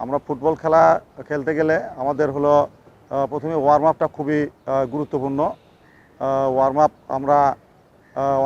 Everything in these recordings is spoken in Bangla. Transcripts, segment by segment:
আমরা ফুটবল খেলা খেলতে গেলে আমাদের হলো প্রথমে ওয়ার্ম আপটা খুবই গুরুত্বপূর্ণ। ওয়ার্ম আপ আমরা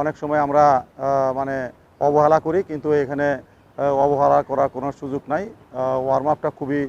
অনেক সময় আমরা মানে অবহেলা করি, কিন্তু এখানে অবহেলা করার কোনো সুযোগ নাই। ওয়ার্ম আপটা খুবই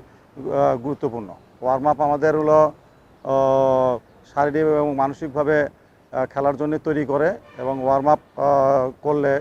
গুরুত্বপূর্ণ। ওয়ার্ম আপ আমাদের হলো শারীরিক এবং মানসিকভাবে খেলার জন্য তৈরি করে এবং ওয়ার্ম আপ করলে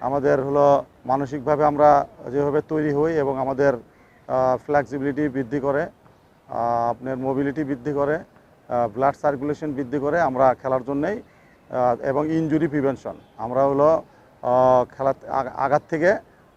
আমাদের হলো মানসিকভাবে আমরা যেভাবে তৈরি হই এবং আমাদের ফ্লেক্সিবিলিটি বৃদ্ধি করে আপনার মোবিলিটি বৃদ্ধি করে ব্লাড সার্কুলেশন বৃদ্ধি করে আমরা খেলার জন্যেই এবং ইনজুরি প্রিভেনশন আমরা হলো খেলা আঘাত থেকে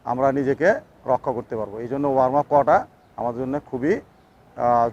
আমরা নিজেকে রক্ষা করতে পারব। এই জন্য ওয়ার্ম আপ করাটা আমাদের জন্য খুবই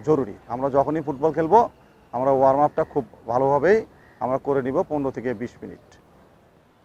জরুরি। আমরা যখনই ফুটবল খেলব, আমরা ওয়ার্ম আপটা খুব ভালোভাবেই আমরা করে নিব পনেরো থেকে বিশ মিনিট।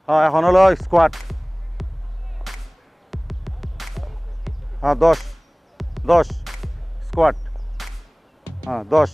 হ্যাঁ এখন হলো স্কোয়াড হ্যাঁ দশ। দশ স্কোয়াড। হ্যাঁ দশ।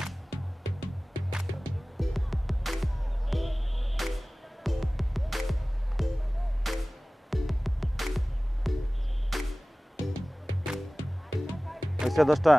দশটা।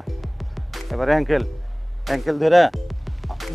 এবারে অ্যাঙ্কেল অ্যাঙ্কেল ধরে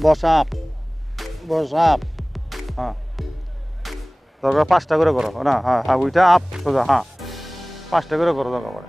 বসাপ বসাপ হ্যাঁ। দরকার পাঁচটা করে করো, না হ্যাঁ হ্যাঁ ওইটা আপ সোজা হ্যাঁ। পাঁচটা করে করো দরকার পড়ে।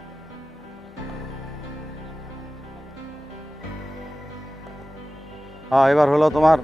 হ্যাঁ এবার হলো তোমার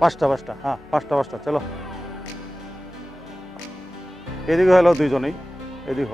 পাঁচটা পাঁচটা। হ্যাঁ পাঁচটা পাঁচটা, চলো। এদিকে হলো দুইজনেই, এদিক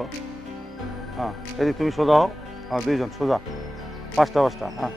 হ্যাঁ এদিক তুমি সোজা হো হ্যাঁ দুইজন সোজা। পাঁচটা পাঁচটা হ্যাঁ।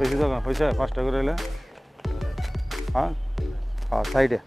বেশি না হয়েছে পাঁচটা করে এলে। হ্যাঁ? হ্যাঁ সাইডে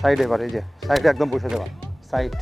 সাইডে এবার, এই যে সাইডে একদম বসে দেওয়া সাইড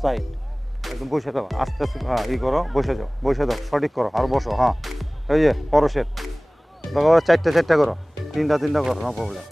সাইড একদম বসে দাও আস্তে আস্তে হ্যাঁ ই করো, বসে যাও, বসে দাও সঠিক করো, আর বসো হ্যাঁ। এই যে, পরশের। দেখো চারটে চারটে করো। তিনটা তিনটা করো নো প্রবলেম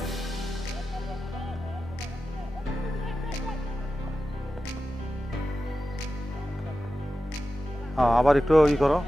হ্যাঁ আবার একটু ই করো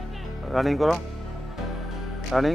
রানিং করো। রানিং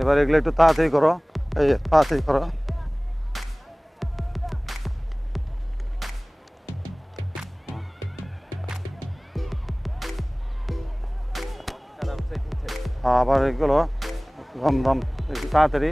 এবার এগুলো একটু তাড়াতাড়ি করো এই যে তাড়াতাড়ি করো আবার এগুলো ধম ধম একটু তাড়াতাড়ি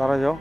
দাঁড়া যাও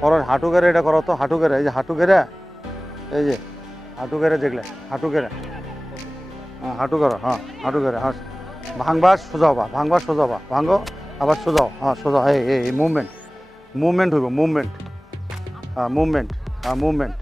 পরের হাঁটু গেড়ে এটা করো তো হাঁটু গেড়ে এই যে হাঁটু গেড়ে এই যে হাঁটু গেড়ে দেখলে হাঁটু গেড়ে। হ্যাঁ হাঁটু করো হ্যাঁ হাঁটু গেড়ে হ্যাঁ। ভাঙবার সোজাও বা ভাঙবার সোজাও বা ভাঙো আবার সোজাও হ্যাঁ সোজা এই এই মুভমেন্ট মুভমেন্ট হইব মুভমেন্ট হ্যাঁ মুভমেন্ট হ্যাঁ মুভমেন্ট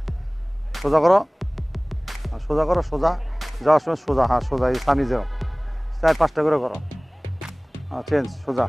সোজা করো হ্যাঁ, সোজা করো সোজা যাওয়ার সময় সোজা হ্যাঁ সোজা এই স্বামী যাও চার পাঁচটা করে করো। হ্যাঁ চেঞ্জ সোজা।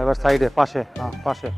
এবার সাইডে, পাশে হ্যাঁ পাশে।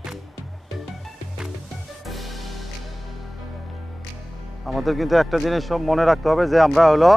আমাদের কিন্তু একটা জিনিস সব মনে রাখতে হবে যে আমরা হলো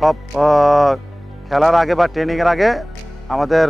সব খেলার আগে বা ট্রেনিংয়ের আগে আমাদের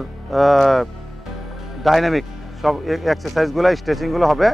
ডাইনামিক সব এক্সারসাইজগুলো স্ট্রেচিংগুলো হবে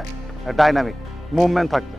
ডাইনামিক মুভমেন্ট থাকবে।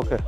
ওকে।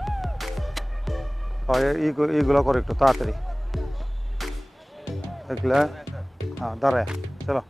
এইগুলো করে একটু তাড়াতাড়ি। এগুলা হ্যাঁ দাঁড়ায়। চলো।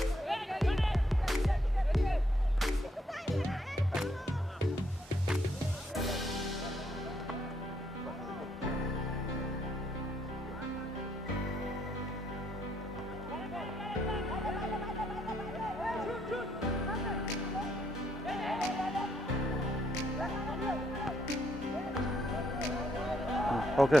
ওকে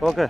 ওকে